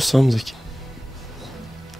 Сам захотів.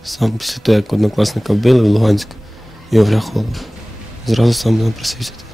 Сам після того, як однокласника вбили в Луганську, і Холова. Зразу сам напросився туди.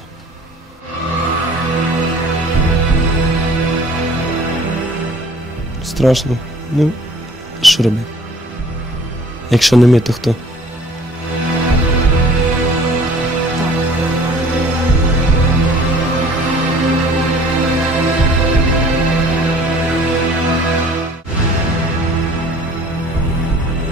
Страшно. Ну, що робити? Якщо не ми, то хто?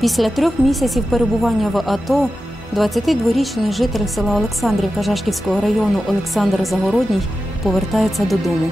Після трьох місяців перебування в АТО 22-річний житель села Олександрівка Жашківського району Олександр Загородній повертається додому.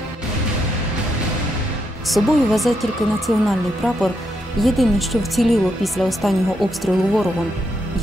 З собою везе тільки національний прапор. Єдине, що вціліло після останнього обстрілу ворогом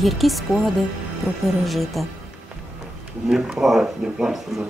гіркі спогади про пережите. Не плач, не сказав.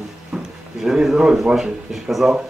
Живий здоровий, бачиш, я ж казав.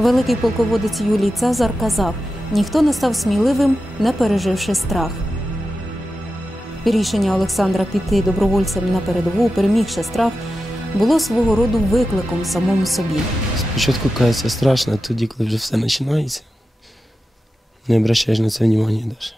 Великий полководець Юлій Цезар казав: ніхто не став сміливим, не переживши страх. Рішення Олександра піти добровольцем на передову, перемігши страх, було свого роду викликом самому собі. Спочатку кається страшно, тоді, коли вже все починається, не обращаєш на це уваги навіть.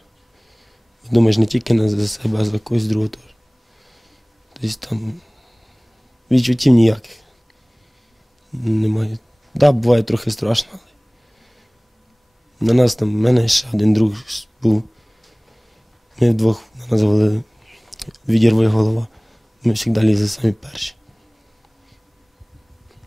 Думаєш не тільки на за себе, а за когось другого теж. Тобто там відчуттів ніяких немає. Да, буває трохи страшно, на нас там, в мене ще один друг був. Ми вдвох назвали відірви голова. Ми завжди лізли самі перші.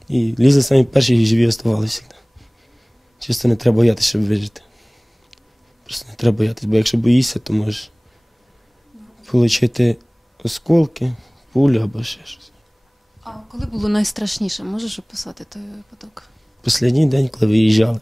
І лізли самі перші і живі оставалися. Чисто не треба боятися, щоб вижити. Просто не треба боятися, бо якщо боїшся, то можеш отримати осколки, пулю або ще щось. А коли було найстрашніше, можеш описати той випадок? Останній день, коли виїжджали,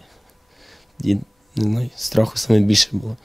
тоді, не знаю, страху саме більше було.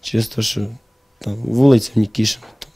Через те, що там вулиця в Нікішино, там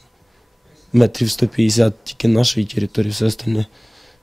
метрів 150 тільки нашої території, все остальне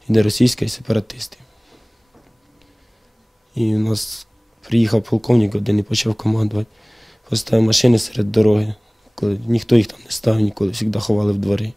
йде російська і сепаратистів. І у нас приїхав полковник один і почав командувати. Поставив машини серед дороги, коли ніхто їх там не ставив ніколи, завжди ховали в дворі.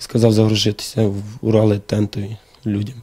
І сказав загружитися в Урали тентові людям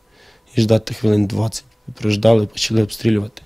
і ждати хвилин 20. Прождали, почали обстрілювати.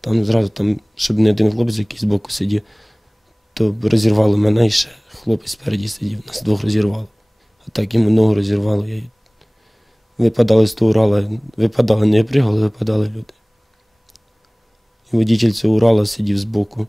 Там зразу, там, щоб не один хлопець якийсь збоку сидів, то розірвало мене і ще хлопець спереді сидів, нас двох розірвало. А так йому ногу розірвало. Я... Випадали з того Урала, випадали, не пригали, випадали люди. І водитель цього Урала сидів збоку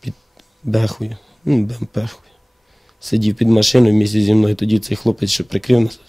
під бехою, ну, бемпехою. Сидів під машиною місці зі мною. Тоді цей хлопець, що прикрив нас,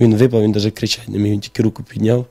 він випав, він навіть кричати не міг, він тільки руку підняв.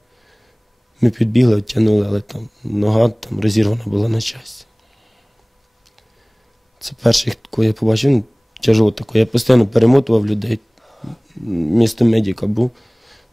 Ми підбігли, відтягнули, але там нога там розірвана була на часті. Це перший, кого я побачив, ну, тяжело таке. Я постійно перемотував людей. Місто медіка був.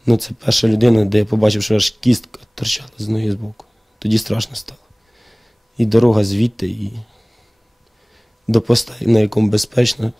Ну, це перша людина, де я побачив, що аж кістка торчала з ноги з боку. Тоді страшно стало. І дорога звідти, і до поста, на якому безпечно.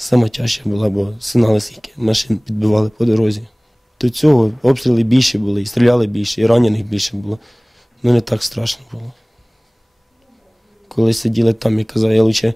Сама тяжча була, бо сигнали скільки машин підбивали по дорозі. До цього обстріли більше були, і стріляли більше, і ранених більше було. Ну не так страшно було. Коли сиділи там і казав, я лише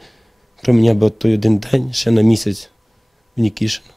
проміняв би той один день ще на місяць в Нікішино.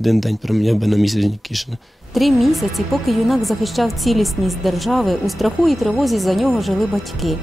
Один день проміняв би на місяць в Нікішино. Три місяці, поки юнак захищав цілісність держави, у страху і тривозі за нього жили батьки.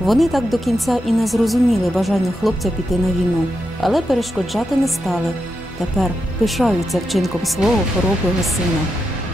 Вони так до кінця і не зрозуміли бажання хлопця піти на війну, але перешкоджати не стали. Тепер пишаються вчинком свого хороброго сина.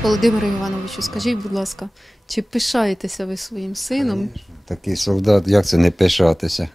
Володимире Івановичу, скажіть, будь ласка, чи пишаєтеся ви своїм сином? Такий солдат, як це не пишатися?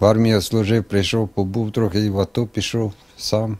В армії служив, прийшов, побув трохи і в АТО пішов сам.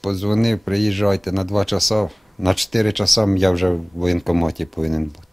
Подзвонив, приїжджайте на два часа. На чотири часа я вже в воєнкоматі повинен бути.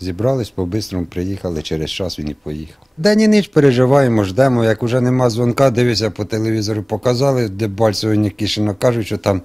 Зібрались, по-бистрому приїхали, через час він і поїхав. День і ніч переживаємо, ждемо, як вже нема дзвонка, дивишся по телевізору, показали, де Бальцево Нікішино, кажуть, що там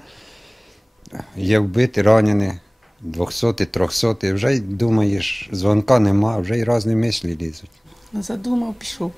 є вбиті, ранені, 200, 300, вже й думаєш, дзвонка нема, вже й різні мислі лізуть. Задумав, пішов.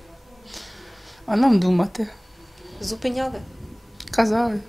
А нам думати. Зупиняли? Казали.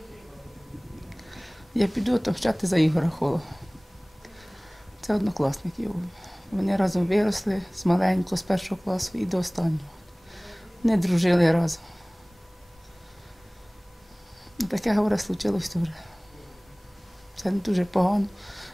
Я піду отомщати за Ігора Холова. Це однокласник його. Вони разом виросли з маленького, з першого класу і до останнього. Вони дружили разом. Ну, Таке говорить, случилось дуже. Це не дуже погано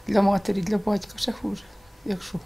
для матері, для батька, ще хуже, якщо.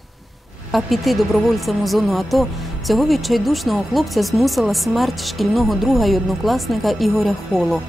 А піти добровольцем у зону АТО цього відчайдушного хлопця змусила смерть шкільного друга й однокласника Ігоря Холо.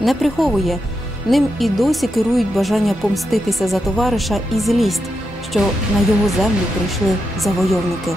Не приховує, ним і досі керують бажання помститися за товариша і злість, що на його землю прийшли завойовники.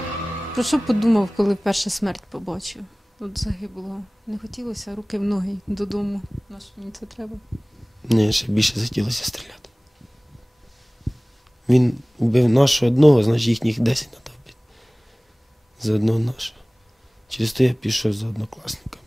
Про що подумав, коли перша смерть побачив? От загибло. Не хотілося руки в ноги додому. На що мені це треба? Мені ще більше захотілося стріляти. Він вбив нашого одного, значить їхніх 10 треба вбити. За одного нашого. Через то я пішов за однокласниками.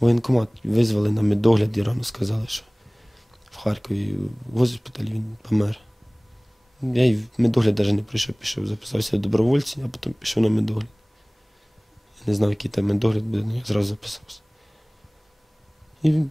Воєнкомат визвали на медогляд і рано сказали, що в Харкові в госпіталі він помер. Я й в медогляд навіть не прийшов, пішов, записався в добровольці, а потім пішов на медогляд. Я не знав, який там медогляд буде, але я зразу записався. І він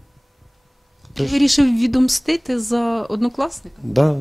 Ти вирішив відомстити за однокласника? Да,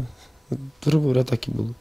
говоря, так і було.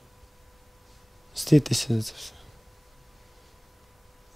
Ститися за це все.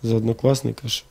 За однокласника, щоб,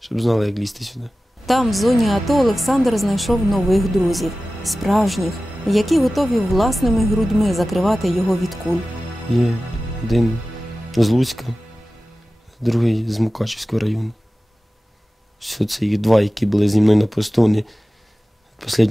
щоб знали, як лізти сюди. Там, в зоні АТО, Олександр знайшов нових друзів, справжніх, які готові власними грудьми закривати його від куль. Є один з Луцька, другий з Мукачівського району. Все це їх два, які були зі мною на посту, вони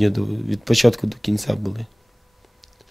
до, від початку до кінця були.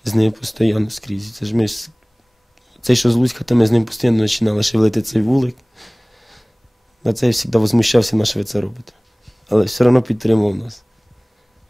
З ними постійно скрізь. Це ж ми ж, що з Луцька, то ми з ним постійно починали шевелити цей вулик. На це я завжди возмущався, на що ви це робите. Але все одно підтримував нас.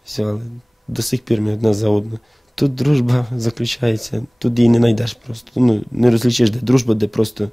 Все, але до сих пір ми одна за одну. Тут дружба заключається, тут її не знайдеш просто. Ну, не розлічиш, де дружба, де просто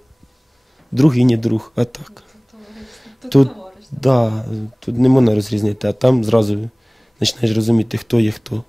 друг і не друг, а так. Тут, да, тут не можна розрізнити, а там зразу починаєш розуміти, хто є хто.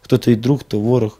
Хто твій друг, хто ворог.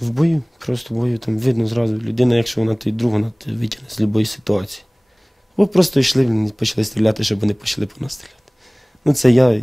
В бою, просто в бою там видно зразу. Людина, якщо вона твій друг, вона витягне з будь-якої ситуації. Бо просто йшли і почали стріляти, щоб вони почали по нас стріляти. Ну це я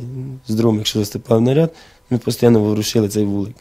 з другом, якщо заступав наряд, ми постійно ворушили цей вулик.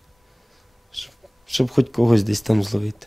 Щоб, щоб хоч когось десь там зловити.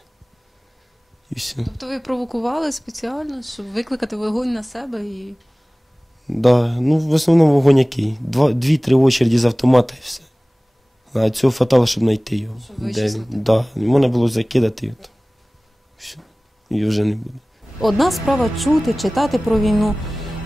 І все. Тобто ви провокували спеціально, щоб викликати вогонь на себе і. Да, ну в основному вогонь який. Два, дві-три очереді з автомата і все. А цього фатало, щоб знайти його. Щоб Де він. Да. Можна було закидати і от. Все. І вже не буде. Одна справа чути, читати про війну,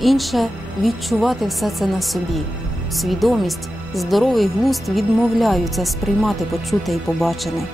інша відчувати все це на собі. Свідомість, здоровий глузд відмовляються сприймати почуте і побачене.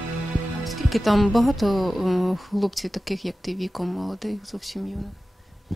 Скільки там багато хлопців, таких як ти віком молодих, зовсім юних?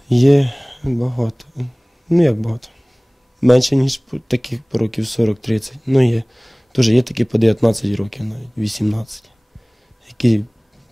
Є багато. Ну як багато. Менше, ніж таких по років 40-30. Ну є. Теж є такі по 19 років, навіть 18, які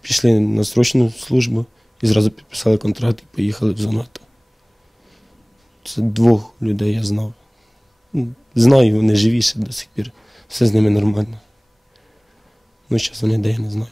пішли на срочну службу і зразу підписали контракт і поїхали в зону Це двох людей я знав. Знаю, вони живі ще до сих пір. Все з ними нормально. Ну, зараз вони де я не знаю.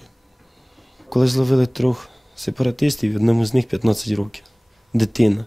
Коли зловили трьох сепаратистів, одному з них 15 років. Дитина,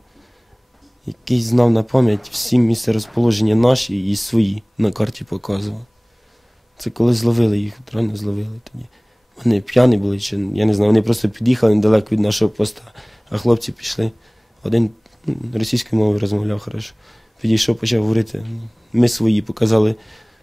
який знав на пам'ять всі місця розположення наші і свої на карті показував. Це коли зловили їх, реально зловили тоді. Вони п'яні були, чи я не знаю, вони просто під'їхали недалеко від нашого поста, а хлопці пішли. Один російською мовою розмовляв хорошо. Підійшов, почав говорити. Ми свої показали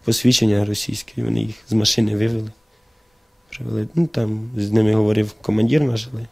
посвідчення російське, вони їх з машини вивели. Привели. Ну, там з ними говорив командир наш, але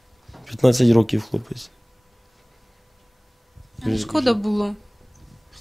15 років хлопець. А Шкода було.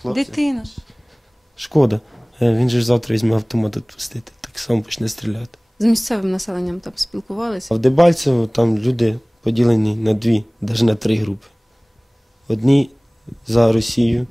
Хлопці. Дитина ж. Шкода. Е, Він же ж завтра візьме автомат відпустити, так само почне стріляти. З місцевим населенням там спілкувалися. А в Дебальцево там люди поділені на дві, навіть на три групи. Одні за Росію,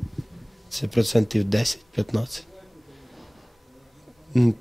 це процентів 10-15.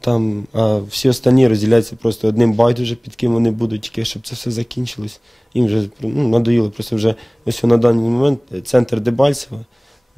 Там, а всі останні розділяються просто одним байдуже, під ким вони будуть, тільки щоб це все закінчилось. Їм вже ну, надоїло. Просто вже ось на даний момент е, центр Дебальцева,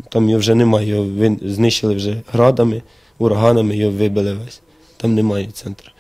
там його вже немає, його знищили вже градами, ураганами, його вибили весь. Там немає центру.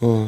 О,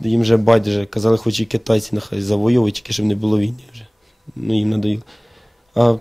їм вже байдуже, казали, хоч і китайці нехай завоюють, тільки щоб не було війни вже. Ну, їм надоїло. А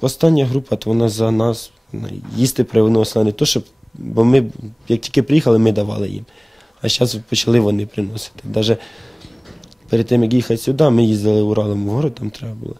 остання група, то вона за нас їсти привносила не то, щоб, бо ми, як тільки приїхали, ми давали їм. А зараз почали вони приносити. Навіть перед тим, як їхати сюди, ми їздили Уралом в город, там треба було.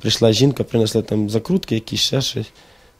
Прийшла жінка, принесла там закрутки, якісь ще щось.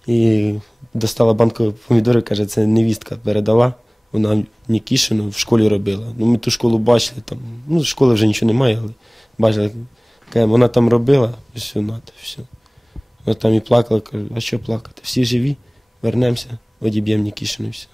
І достала банку помідори, каже, це невістка передала Вона Нікішину в школі робила. Ну, ми ту школу бачили, там, ну, школи вже нічого немає, але бачили. Вона там робила, і все, нате, все. Вона там і плакала, кажу, а що плакати? Всі живі, вернемося, одіб'ємо Нікішину і все.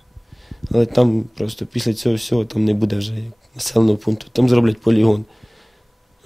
Але там просто після цього всього там не буде вже населеного пункту. Там зроблять полігон.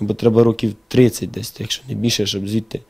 Бо треба років 30 десь, якщо не більше, щоб звідти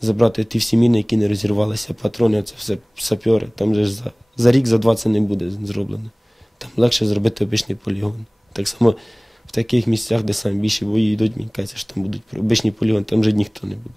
забрати ті всі міни, які не розірвалися, патрони, це все сапьори. Там же за, за рік, за два це не буде зроблено. Там легше зробити обичний полігон. Так само в таких місцях, де саме більші бої йдуть, мені кажеться, що там будуть обичні полігон, там вже ніхто не буде.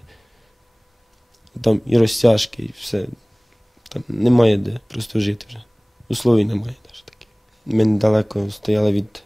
Там і розтяжки, і все. Там немає де просто жити вже. Условій немає навіть таких. Ми недалеко стояли від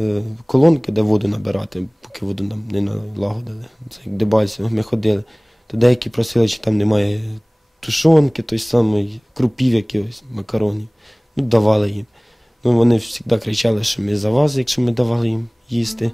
е, колонки, де воду набирати, поки воду нам не налагодили. Це як Дебальцево, ми ходили. То деякі просили, чи там немає тушонки, той самий, крупів якихось, макаронів. Ну, давали їм. Ну, вони завжди кричали, що ми за вас, якщо ми давали їм їсти.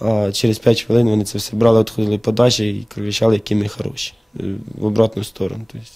А через 5 хвилин вони це все брали, відходили подачі і кричали, які ми хороші. Е, В обратну сторону. Тобто,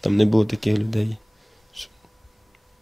там не було таких людей. Що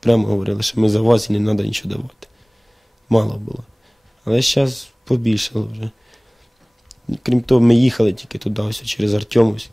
прямо говорили, що ми за вас і не треба нічого давати. Мало було. Але зараз побільшало вже. Крім того, ми їхали тільки туди, ось через Артемовськ,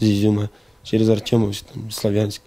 з Ізюма, через Артемовськ, там, Слав'янськ.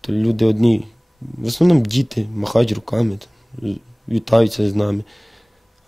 То люди одні, в основному діти, махають руками, там, вітаються з нами.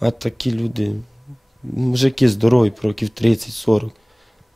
А такі люди, мужики здорові, про років 30-40.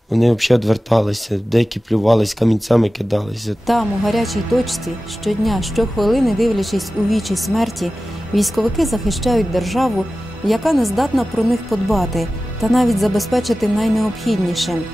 Вони взагалі відверталися, деякі плювались, камінцями кидалися. Там, у гарячій точці, щодня, щохвилини дивлячись у вічі смерті, військовики захищають державу, яка не здатна про них подбати та навіть забезпечити найнеобхіднішим.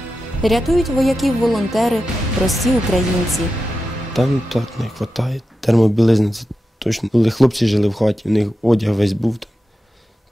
Рятують вояків волонтери, прості українці. Там так не вистачає. Термобілизни це точно. Коли хлопці жили в хаті, у них одяг весь був там.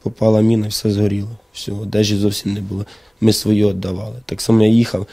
Попала міна, все згоріло. Все, одежі зовсім не було. Ми свої віддавали. Так само я їхав,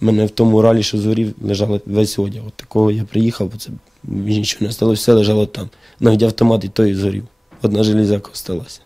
в мене в тому ралі, що згорів, лежав весь одяг. От такого я приїхав, бо це нічого не сталося, все лежало там. Навіть автомат і той згорів. Одна железяка залишилася.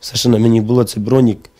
Все, що на мені було, це бронік,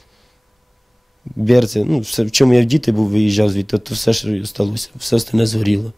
берці, ну, все, в чому я в діти був, виїжджав звідти, то все, що сталося, все остальне згоріло.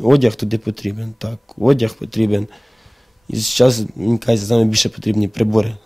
Одяг туди потрібен, так, одяг потрібен. І зараз, мені кажеться, саме більше потрібні прибори.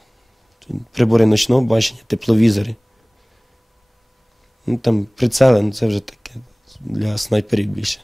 Прибори ночного бачення, тепловізори. Ну, там прицели, ну це вже таке для снайперів більше.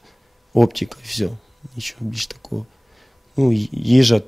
Оптика і все. Нічого більш такого. Ну, їжа.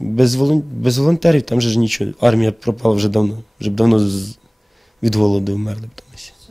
Без, волон... без волонтерів там же ж нічого. Армія пропала вже давно. Вже б давно від голоду вмерли б там.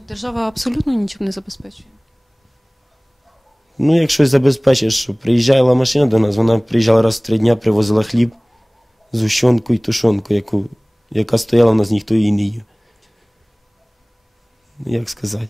Держава абсолютно нічим не забезпечує. Ну, якщо забезпечиш, що приїжджала машина до нас, вона приїжджала раз в три дня, привозила хліб, згущенку і тушонку, яку, яка стояла в нас, ніхто її не їв. Ну, Як сказати,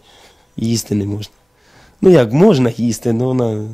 їсти не можна. Ну як можна їсти, але вона.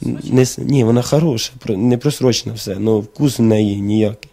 Не, ні, вона хороша, не просрочена все, але вкус в неї ніякий.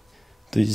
Тобто,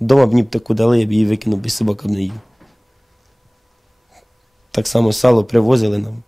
вдома б б таку дали, я б її викинув, би собака б не їв. Так само сало привозили нам.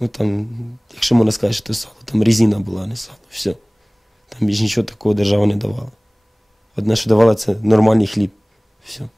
Ну там, якщо можна сказати, що це сало, там резина була, не сало. Все. Там більш нічого такого держава не давала. Одне, що давала, це нормальний хліб. Все.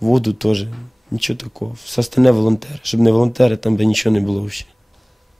Воду теж, нічого такого. Все остальне волонтери. Щоб не волонтери, там би нічого не було взагалі.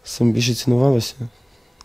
Саме більше цінувалося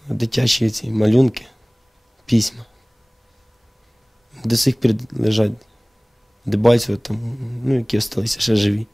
дитячі ці малюнки, письма. До сих пір лежать Дебальцево, там, ну, які залишилися ще живі.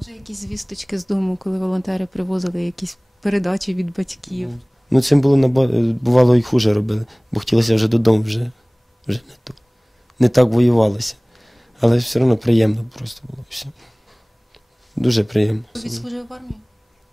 Може, якісь звісточки з дому, коли волонтери привозили якісь передачі від батьків. Ну, цим було наба- бувало і хуже робили, бо хотілося вже додому, вже, вже не то. Не так воювалося. Але все одно приємно просто було все. Дуже приємно. Відслужив в армії?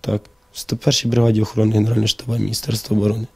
Так. В 101-й бригаді охорони Генерального штабу Міністерства оборони.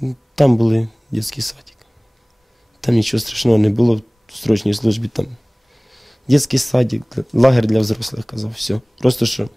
Ну, Там були дитячий садик. Там нічого страшного не було в срочній службі. Там дитячий садик, лагерь для взрослих казав, все. Просто що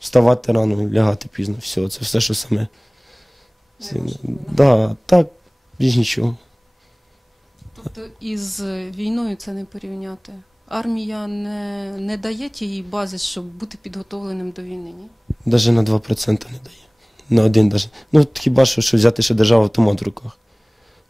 вставати рано, лягати пізно, все. Це все, що саме. Да, так, більш нічого. Тобто із війною це не порівняти. Армія не, не дає тієї бази, щоб бути підготовленим до війни, ні? Навіть на 2% не дає. На один даже. Ну, хіба що, що взяти ще держава автомат в руках.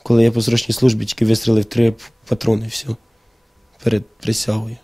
Коли я по срочній службі тільки вистрілив три патрони, все. Перед присягою.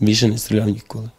Більше не стріляв ніколи.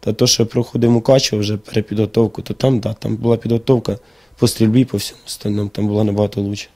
Та то, що я проходив Мукачево вже перепідготовку, то там, да, там була підготовка по стрільбі, по всьому остальному, там була набагато лучше.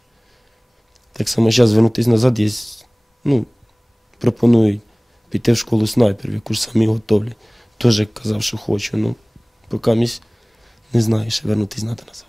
Так само зараз звернутися назад, є, ну, пропонують піти в школу снайперів, яку ж самі готовлять. Теж казав, що хочу, ну, поки місь не знаю, ще вернутися назад.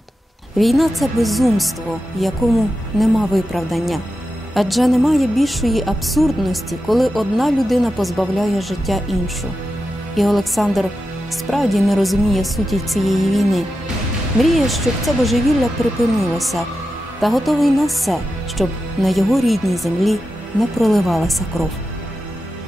Війна це безумство, якому нема виправдання. Адже немає більшої абсурдності, коли одна людина позбавляє життя іншу. І Олександр справді не розуміє суті цієї війни. Мріє, щоб це божевілля припинилося, та готовий на все, щоб на його рідній землі не проливалася кров.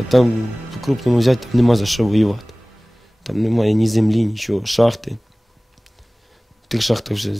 Там по крупному взяти там нема за що воювати. Там немає ні землі, нічого, шахти. В тих шахтах вже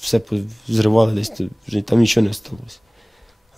все зривали десь, вже там нічого не сталося.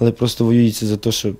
Але просто воюється за те, що,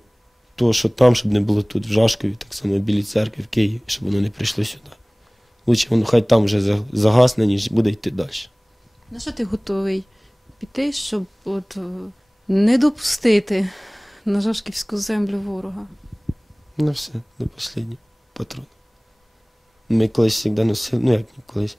то, що там, щоб не було тут, в Жашкові, так само в Білій церкві, в Києві, щоб воно не прийшло сюди. Лучше воно хай там вже загасне, ніж буде йти далі. На що ти готовий піти, щоб от, е, не допустити на Жашківську землю ворога? На все, до останнього патрона. Ми колись завжди носили, ну як колись,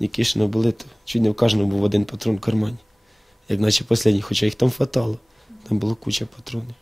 Нікішино були, то чуть не в кожному був один патрон в кармані. Як наче останній, хоча їх там хватало. Там було куча патронів.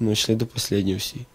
Ми йшли до останнього всі.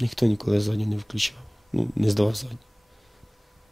Ніхто ніколи задню не включав. Ну, не здавав задню.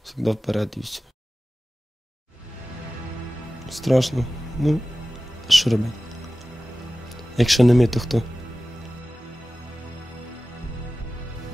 Завжди вперед і все. Страшно. Ну, що робити? Якщо не ми, то хто?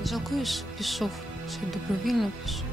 Жалкуєш, пішов, чи добровільно пішов?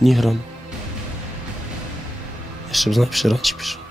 Ні грам. Я щоб знав, ще раніше пішов.